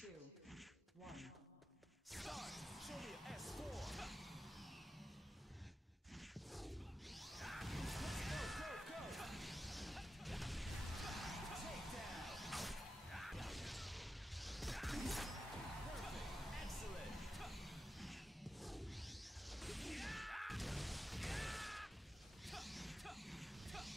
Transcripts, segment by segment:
two,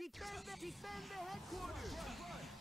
Defend, the, defend the headquarters! Run, run!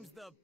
seems the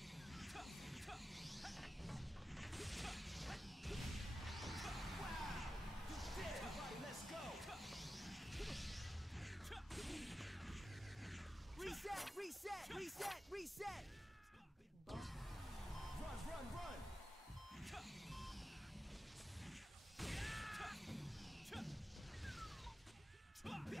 Yeah.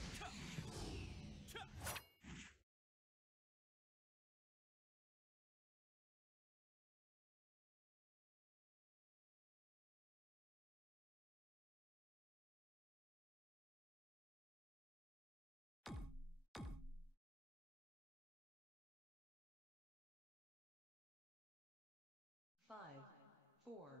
four,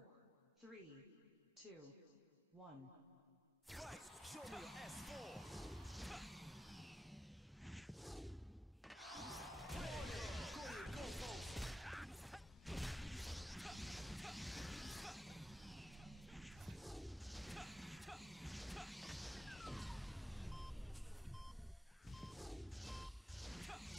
three, two, one. Christ, show me your S4!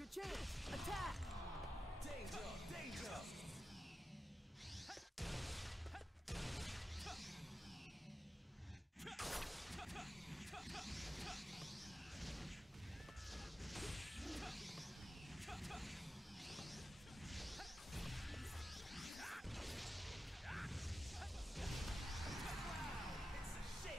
Your chance. Attack. Danger, danger.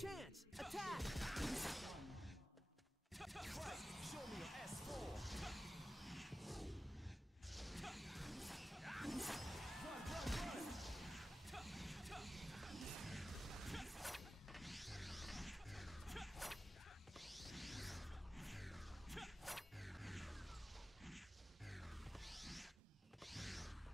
Chance.